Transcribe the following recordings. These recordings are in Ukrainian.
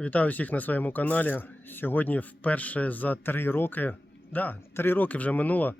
Вітаю всіх на своєму каналі. Сьогодні вперше за три роки, да, три роки вже минуло.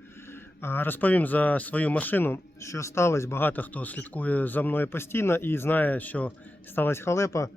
Розповім за свою машину, що сталося. Багато хто слідкує за мною постійно і знає, що сталася халепа.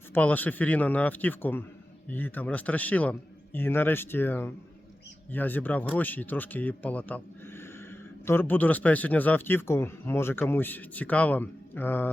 Впала шиферіна на автівку, її там розтрощило. І нарешті я зібрав гроші і трошки її полатав. То буду розповідати сьогодні за автівку, може комусь цікаво.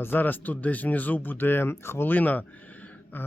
Зараз тут десь внизу буде хвилина. Е,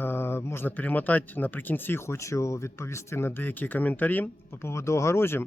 Можна перемотати. Наприкінці хочу відповісти на деякі коментарі по поводу огорожі.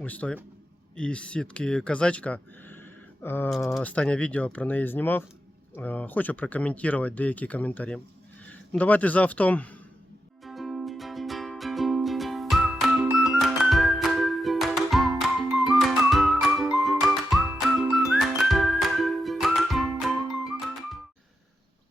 Ось той із сітки казачка. Е, Останнє відео про неї знімав. Е, Хочу прокоментувати деякі коментарі. Давайте за авто.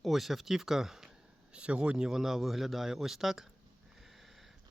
Ось автівка. Сьогодні вона виглядає ось так.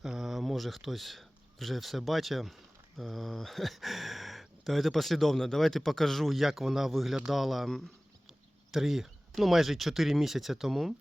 Е, Може хтось вже все бачить. Е, Давайте послідовно. Давайте покажу, як вона виглядала 3, ну майже 4 місяці тому.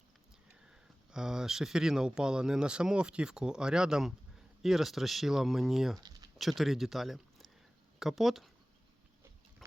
Е, Шиферіна упала не на саму автівку, а рядом і розтрощила мені 4 деталі. Капот.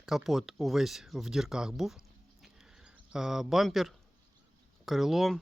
Капот увесь в дірках був. Бампер, крило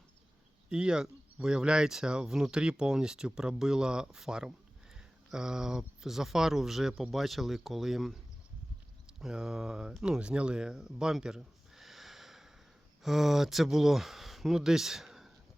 і виявляється, внутрі повністю пробила фару. Е, За фару вже побачили, коли е, ну, зняли бампер. Е, Це було ну, десь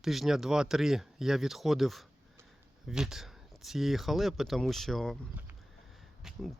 тижня два-три я відходив від цієї халепи, тому що,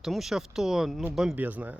тому що авто ну, бомбезне.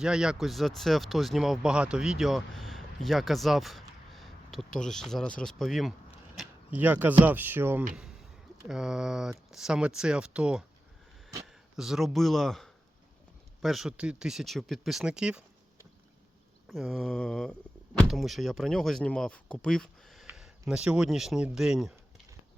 Я якось за це авто знімав багато відео. Я казав, тут теж зараз розповім. Я казав, що е, саме це авто зробило першу тисячу підписників, е, тому що я про нього знімав, купив. На сьогоднішній день,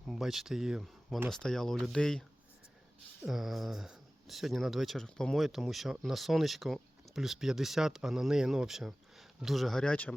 бачите, її, вона стояла у людей. Е, сьогодні надвечір помою, тому що на сонечко плюс 50, а на неї ну, взагалі, дуже гаряча.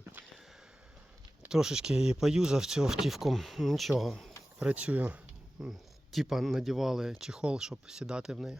Трошечки її поюзав цю автівку. Нічого, працюю. М, Типа надівали чехол, щоб сідати в неї.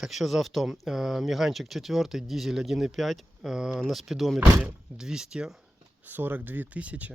Так що за авто? Е, Міганчик 4, дізель 1,5. е, На спідометрі 242 тисячі.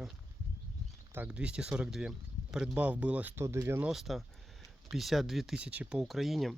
Так, 242. Придбав було 190, 52 тисячі по Україні.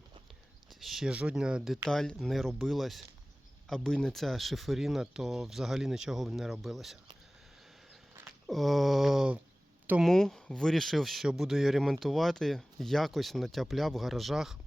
Ще жодна деталь не робилась. Аби не ця шиферіна, то взагалі нічого не робилося. Е, Тому вирішив, що буду її ремонтувати якось натяпля в гаражах.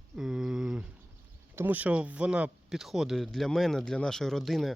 Тому що вона підходить для мене, для нашої родини.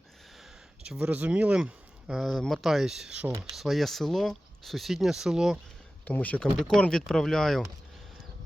Щоб ви розуміли, е, мотаюсь, що своє село, сусіднє село, тому що комбікорм відправляю,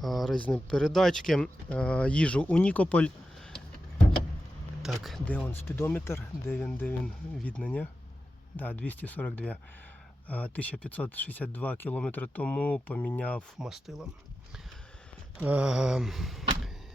е, різні передачки, їжу у Нікополь. Так, де он спідометр? Де він, де він видно, ні? Да, 242. А, 1562 кілометри тому поміняв мастило. Е,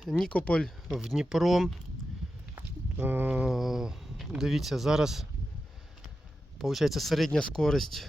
Нікополь в Дніпро. Е, Дивіться, зараз виходить середня скорость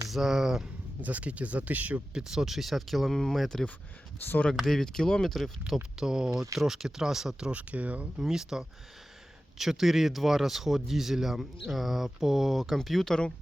за, за скільки? За 1560 кілометрів 49 кілометрів, тобто трошки траса, трошки місто. 4,2 розход дізеля е, по комп'ютеру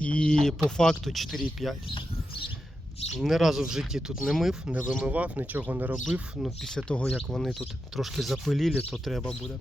і по факту 4,5. Ні разу в житті тут не мив, не вимивав, нічого не робив. Ну, після того, як вони тут трошки запиліли, то треба буде.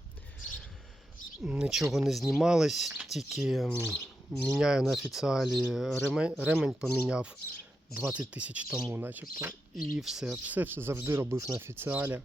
Нічого не знімалось, тільки міняю на офіціалі ремень, ремень поміняв 20 тисяч тому, начебто. І все. Все завжди робив на офіціалі.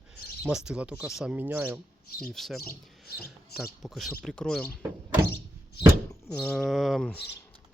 Мастила тільки сам міняю і все. Так, поки що прикроємо. Ем,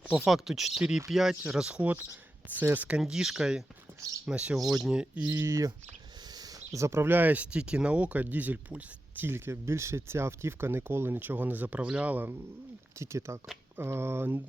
По факту 4,5 розход. Це з кандішкою на сьогодні. І заправляє тільки на око дізель пульс. Тільки. Більше ця автівка ніколи нічого не заправляла. Тільки так. А,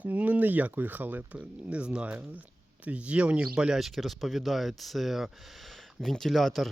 ну, ніякої халепи, не знаю. Є у них болячки, розповідають, це вентилятор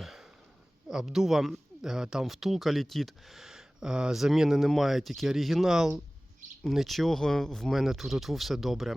обдува, е, там втулка летить. Е, Заміни немає, тільки оригінал, нічого. В мене тут, тут все добре.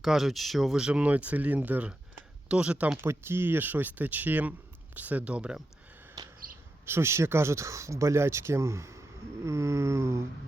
Кажуть, що вижимний циліндр теж там потіє, щось тече, все добре. Що ще кажуть болячки?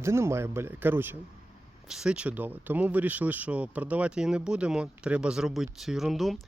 Да немає болячки. Коротше, все чудово. Тому вирішили, що продавати її не будемо. Треба зробити цю ерунду.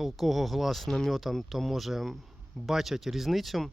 У кого глаз наметан, то може бачать різницю.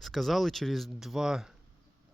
Сказали, через два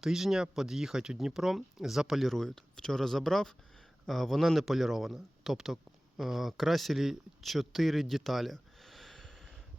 тижні під'їхати у Дніпро, заполірують. Вчора забрав, вона не полірована. Тобто красили 4 деталі.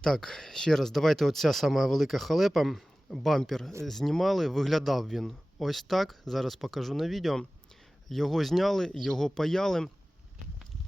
Так, ще раз, давайте оця сама велика халепа. Бампер знімали, виглядав він ось так. Зараз покажу на відео. Його зняли, його паяли.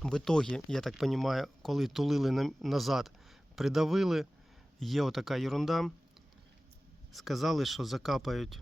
В ітогі, я так розумію, коли тулили назад, придавили. Є отака ерунда. Сказали, що закапають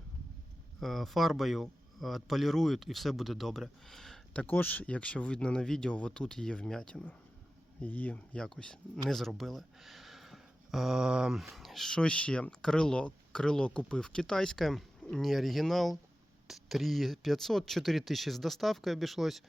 фарбою, е, відполірують і все буде добре. Також, якщо видно на відео, отут є вмятина. Її якось не зробили. Е, Що ще? Крило. Крило купив китайське, не оригінал. 3500, 4000 з доставкою обійшлось.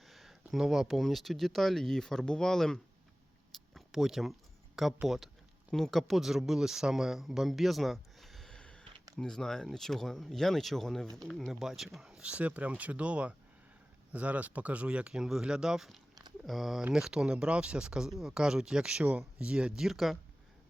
Нова повністю деталь, її фарбували. Потім капот. Ну, капот зробили саме бомбезно. Не знаю, нічого. Я нічого не, не бачив. Все прям чудово. Зараз покажу, як він виглядав. Е, ніхто не брався. сказ- Кажуть, якщо є дірка,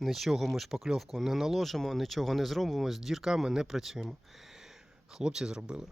нічого ми шпакльовку не наложимо, нічого не зробимо, з дірками не працюємо. Хлопці зробили.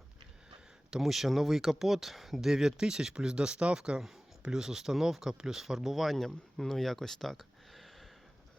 Тому що новий капот 9 тисяч плюс доставка, плюс установка, плюс фарбування. Ну, якось так.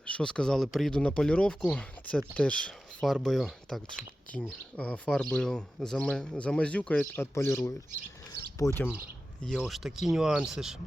Що сказали, приїду на поліровку. Це теж фарбою, так, тінь, фарбою замазюкають, відполірують. Потім є ось такі нюанси. ж.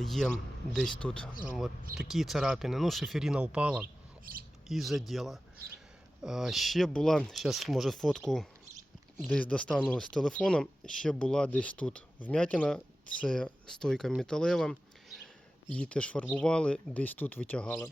Є десь тут от такі царапини. Ну, шиферина упала і заділа. Ще була, зараз може фотку десь достану з телефона. Ще була десь тут вмятина. Це стойка металева. Її теж фарбували, десь тут витягали.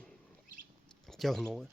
Тягнули.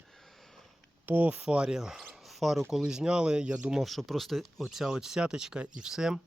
По фарі. Фару коли зняли, я думав, що просто оця от сяточка і все.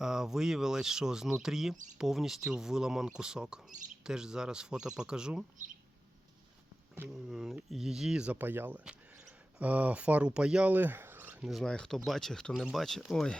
Виявилось, що знутрі повністю виламан кусок. Теж зараз фото покажу. Її запаяли. Фару паяли. Не знаю, хто бачить, хто не бачить. Ой,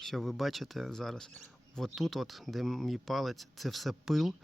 що ви бачите зараз. От тут, от, де мій палець, це все пил,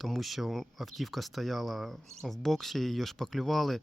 тому що автівка стояла в боксі, її шпаклювали,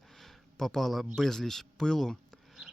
попала безліч пилу.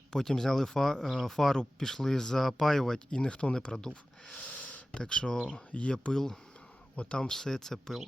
Потім зняли е, фару, пішли запаювати і ніхто не продув. Так що є пил, отам все це пил.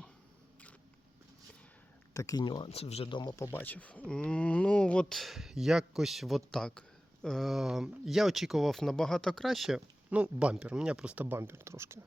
Такий нюанс вже вдома побачив. Ну, от якось от так. Е, я очікував набагато краще. Ну, бампер, у мене просто бампер трошки.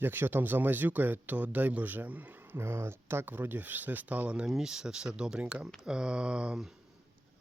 Якщо там замазюкає, то дай Боже. Так, вроді, все стало на місце, все добренько.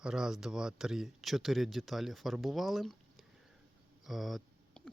Раз, два, три, чотири деталі фарбували.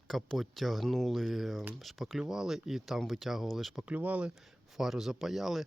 Капот тягнули, шпаклювали і там витягували, шпаклювали, фару запаяли.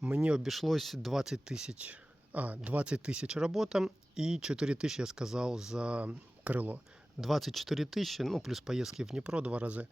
Мені обійшлось 20 тисяч, а, 20 тисяч робота і 4 тисячі я сказав за крило. 24 тисячі, ну плюс поїздки в Дніпро два рази.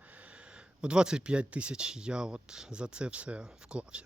У 25 тисяч я от за це все вклався.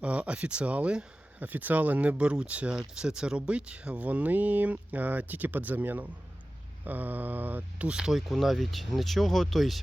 Офіціали. Офіціали не беруться все це робити, вони тільки під заміну. Ту стойку навіть нічого, тобто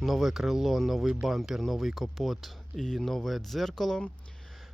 нове крило, новий бампер, новий капот і нове дзеркало.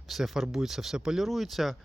Все фарбується, все полірується.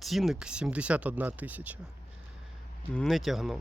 Цінник 71 тисяча. Не тягну.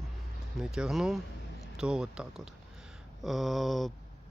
Не тягну, то от так от.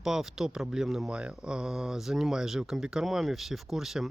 По авто проблем немає. Е, Займаю живкомбікормами, всі в курсі.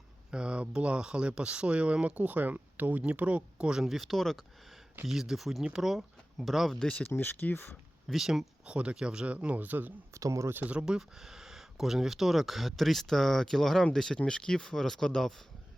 Була халепа з соєвою макухою, то у Дніпро кожен вівторок їздив у Дніпро, брав 10 мішків. 8 ходок я вже ну, в тому році зробив. Кожен вівторок 300 кг, 10 мішків, розкладав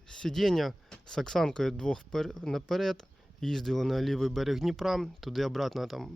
сидіння з Оксанкою двох наперед. Їздили на лівий берег Дніпра, туди обратно там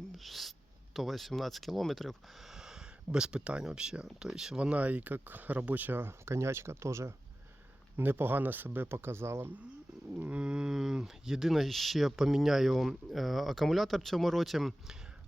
118 кілометрів. Без питань взагалі. Тобто вона і як робоча конячка теж непогано себе показала. Єдине, ще поміняю е, акумулятор в цьому році.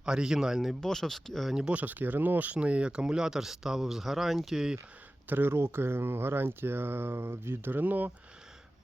Оригінальний бошовський, е, не бошовський, реношний акумулятор ставив з гарантією. 3 роки гарантія від Рено.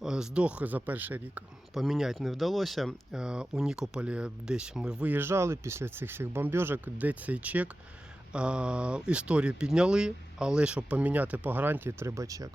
Е, Здох за перший рік. Поміняти не вдалося. У Нікополі десь ми виїжджали після цих всіх бомбіжок, де цей чек. Історію підняли, але щоб поміняти по гарантії, треба чек.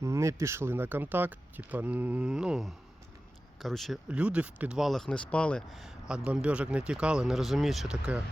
Не пішли на контакт. Типа, ну, коротше, люди в підвалах не спали, від бомбіжок не тікали, не розуміють, що таке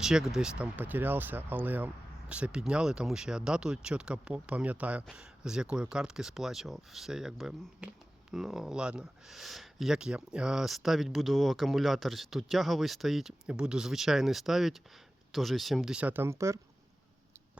чек десь там потерявся, але все підняли, тому що я дату чітко пам'ятаю, з якої картки сплачував. Все якби. Ну, ладно. Як є. Ставити буду акумулятор, тут тяговий стоїть, буду звичайний ставити, теж 70 ампер.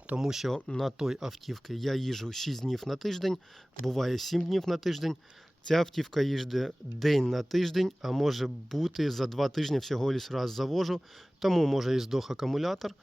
Тому що на той автівці я їжджу 6 днів на тиждень, буває 7 днів на тиждень. Ця автівка їжджає день на тиждень, а може бути за 2 тижні всього лиш раз завожу. Тому може і здох акумулятор.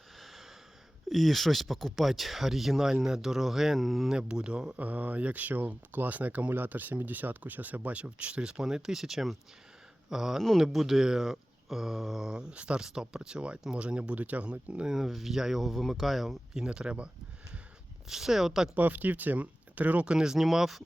І щось покупати оригінальне, дороге не буду. А, якщо класний акумулятор 70-ку, зараз я бачив 4,5 тисячі, ну не буде старт-стоп працювати, може не буде тягнути. Ну, Я його вимикаю і не треба. Все, отак по автівці. Три роки не знімав,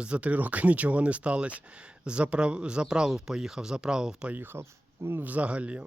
за три роки нічого не сталося. Заправ, заправив, поїхав, заправив, поїхав. Взагалі.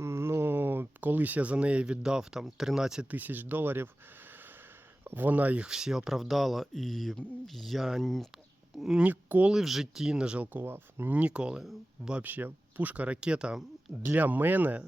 Ну, колись я за неї віддав там 13 тисяч доларів. Вона їх всі оправдала, і я ніколи в житті не жалкував. Ніколи. Взагалі, пушка, ракета для мене,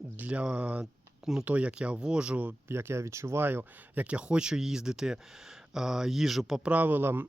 для ну, того, як я вожу, як я відчуваю, як я хочу їздити. а, Їжджу по правилам.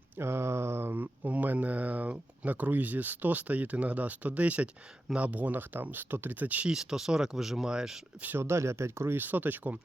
У мене на круїзі 100 стоїть, іноді 110 на обгонах там 136, 140 вижимаєш. Все, далі опять круїз соточку.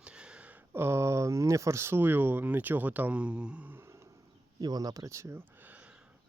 Е, Не форсую, нічого там. І вона працює.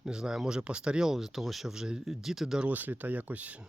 Не знаю, може постаріло з того, що вже діти дорослі та якось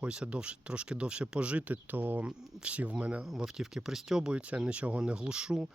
хочеться довше, трошки довше пожити, то всі в мене в автівці пристьобуються, нічого не глушу,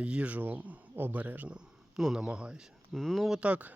їжу обережно. Ну, намагаюся. Ну, отак.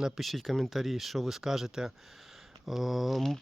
Напишіть коментарі, що ви скажете. Е,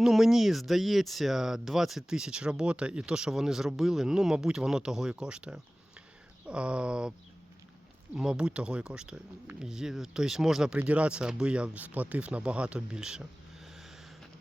Ну, мені здається, 20 тисяч робота і то, що вони зробили, ну, мабуть, воно того і коштує. А, мабуть, того і коштує. Тобто можна придиратися, аби я сплатив набагато більше.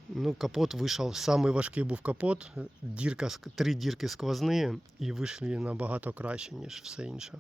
Ну, капот вийшов, самий важкий був капот, дірка, три дірки сквозні і вийшли набагато краще, ніж все інше.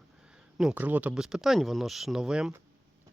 Ну, крило то без питань, воно ж нове.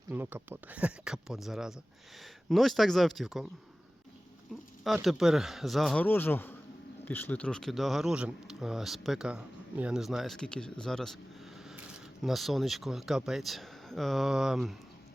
Ну, капот. капот зараза. Ну, ось так за автівку. А тепер за огорожу. Пішли трошки до огорожі. Спека, я не знаю скільки зараз на сонечко капець.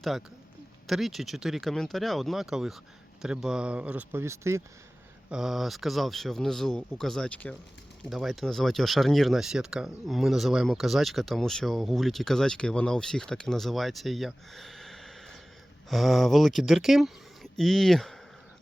Так, три чи чотири коментаря однакових треба розповісти. Е, сказав, що внизу у казачки, давайте називати його шарнірна сітка. Ми називаємо казачка, тому що гугліть і казачки, вона у всіх так і називається і я. Е, великі дирки і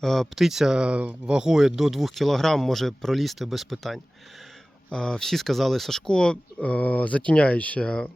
е, птиця вагою до 2 кг може пролізти без питань. Всі сказали Сашко, затіняюча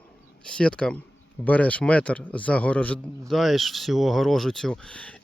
сітка, береш метр, загороджаєш всю огорожу цю,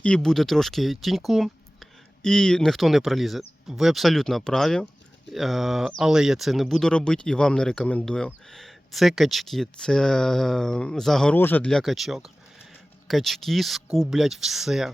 і буде трошки тіньку, і ніхто не пролізе. Ви абсолютно праві, е, але я це не буду робити і вам не рекомендую. Це качки, це загорожа для качок. Качки скублять все.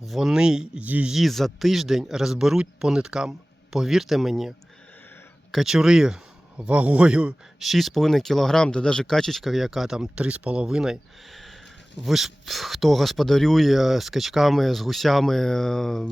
Вони її за тиждень розберуть по ниткам. Повірте мені, качури вагою 6,5 кг, да навіть качечка, яка там 3,5 Ви ж хто господарює з качками, з гусями, е,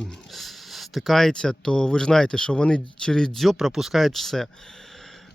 стикається, то ви ж знаєте, що вони через дзьоб пропускають все.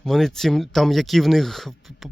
Вони цим, там, які в них,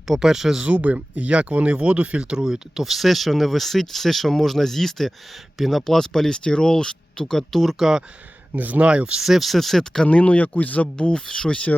по-перше, зуби, і як вони воду фільтрують, то все, що не висить, все, що можна з'їсти, пінопласт, полістирол, штукатурка, не знаю, все, все, все, тканину якусь забув, щось.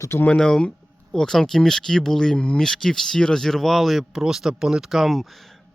Тут у мене у Оксанки мішки були, мішки всі розірвали, просто по ниткам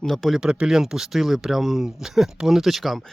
на поліпропілен пустили, прям по ниточкам.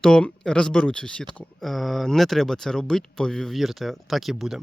То розберуть цю сітку. Е, Не треба це робити, повірте, так і буде.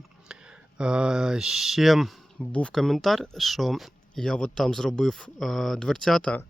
Е, Ще був коментар, що я от там зробив е, дверцята.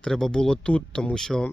Треба було тут, тому що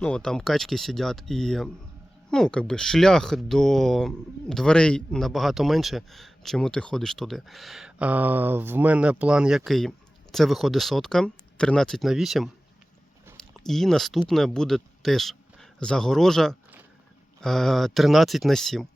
ну, там качки сидять і ну, как би, шлях до дверей набагато менше, чому ти ходиш туди. А, в мене план який? Це виходить сотка 13 на 8. І наступне буде теж загорожа е, 13 на 7.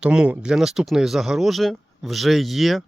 Тому для наступної загорожі вже є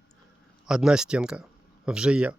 одна стінка. Вже є.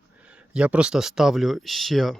Я просто ставлю ще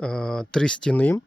е, три стіни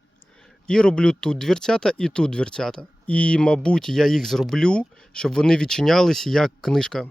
і роблю тут дверцята і тут дверцята. І, мабуть, я їх зроблю, щоб вони відчинялись як книжка.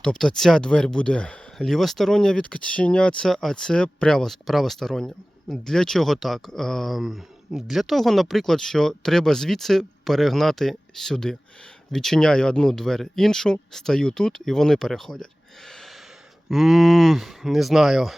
Тобто ця двері буде лівостороння відчинятися, а це правостороння. Для чого так? Ем, Для того, наприклад, що треба звідси перегнати сюди. Відчиняю одну двері іншу, стаю тут і вони переходять. м не знаю,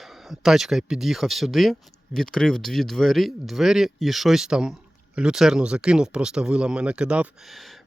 тачка під'їхав сюди, відкрив дві двері, двері і щось там люцерну закинув, просто вилами накидав.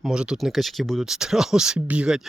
Може тут не качки будуть страуси бігати,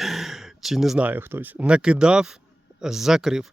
чи не знаю хтось. Накидав, закрив.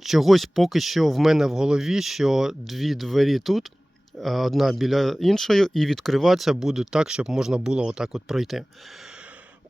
Чогось поки що в мене в голові, що дві двері тут, одна біля іншої, і відкриватися будуть так, щоб можна було отак от пройти.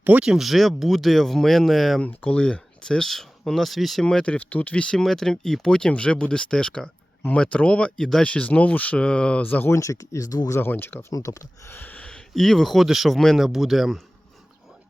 Потім вже буде в мене, коли це ж у нас 8 метрів, тут 8 метрів, і потім вже буде стежка метрова, і далі знову ж е, загончик із двох загончиків. Ну, тобто. І виходить, що в мене буде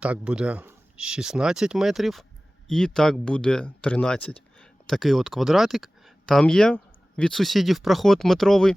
так буде 16 метрів, і так буде 13. Такий от квадратик. Там є від сусідів проход метровий,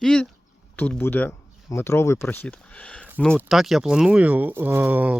і тут буде метровий прохід. Ну, так я планую е,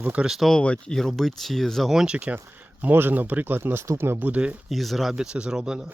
використовувати і робити ці загончики. Може, наприклад, наступне буде із рабіці зроблено.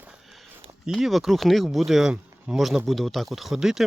І вокруг них буде, можна буде отак от ходити,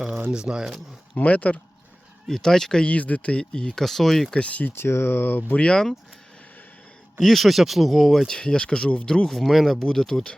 е, не знаю, метр, і тачка їздити, і косою косіть е, бур'ян, і щось обслуговувати. Я ж кажу, вдруг в мене буде тут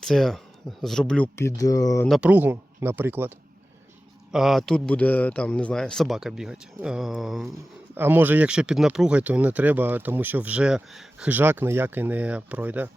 це зроблю під е, напругу, наприклад. А тут буде там, не знаю, собака бігати. А може, якщо під напругою, то не треба, тому що вже хижак ніякий не пройде.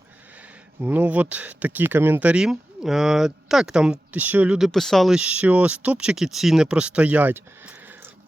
Ну, от такі коментарі. Е, Так, там ще люди писали, що стопчики ці не простоять.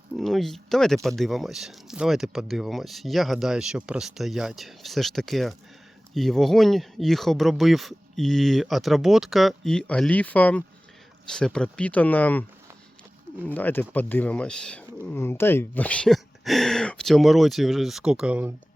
Ну, давайте подивимось. Давайте подивимось. Я гадаю, що простоять. Все ж таки і вогонь їх обробив, і отработка, і оліфа. Все пропітано. Давайте подивимось. Та й взагалі в цьому році вже скільки,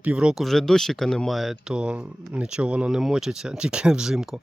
півроку вже дощика немає, то нічого воно не мочиться, тільки взимку.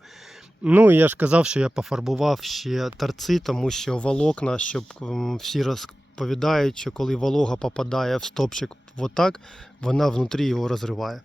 Ну, я ж казав, що я пофарбував ще торці, тому що волокна, щоб всі розповідають, що коли волога попадає в стопчик отак, вона внутрі його розриває.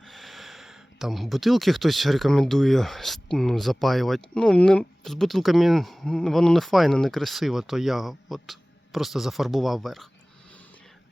Там бутилки хтось рекомендує ну, запаювати. Ну, не, з бутилками воно не файно, не красиво, то я от просто зафарбував верх.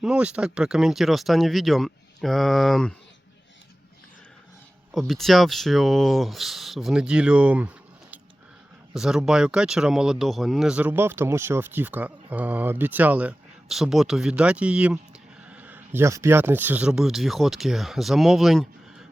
Ну, ось так прокоментував останнє відео. Е, обіцяв, що в, неділю зарубаю качера молодого. Не зарубав, тому що автівка. Е, обіцяли в суботу віддати її. Я в п'ятницю зробив дві ходки замовлень.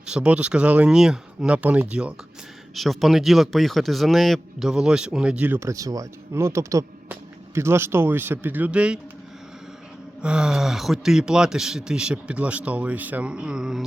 В суботу сказали ні на понеділок. Що в понеділок поїхати за нею довелось у неділю працювати. Ну, тобто, підлаштовуюся під людей. Хоч ти і платиш, і ти ще підлаштовуєшся.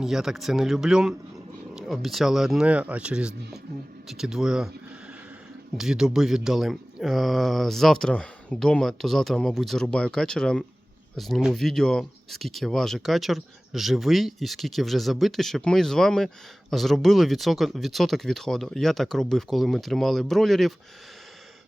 Я так це не люблю. Обіцяли одне, а через тільки двоє дві доби віддали. Завтра вдома, то завтра, мабуть, зарубаю качера. Зніму відео, скільки важить качер, живий і скільки вже забитий, щоб ми з вами зробили відсоток, відходу. Я так робив, коли ми тримали бройлерів.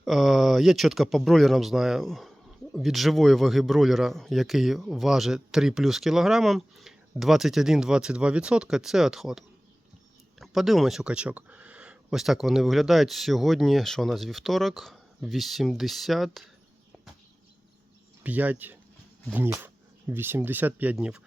Е, Я чітко по бройлерам знаю від живої ваги бройлера, який важить 3 плюс кілограма, 21-22% це відход. Подивимось у качок. Ось так вони виглядають сьогодні. Що у нас вівторок? 85 днів. 85 днів.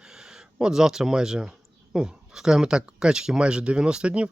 От завтра майже, ну, скажімо так, качки майже 90 днів.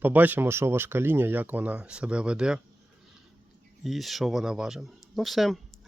Побачимо, що важка лінія, як вона себе веде і що вона важить. Ну все.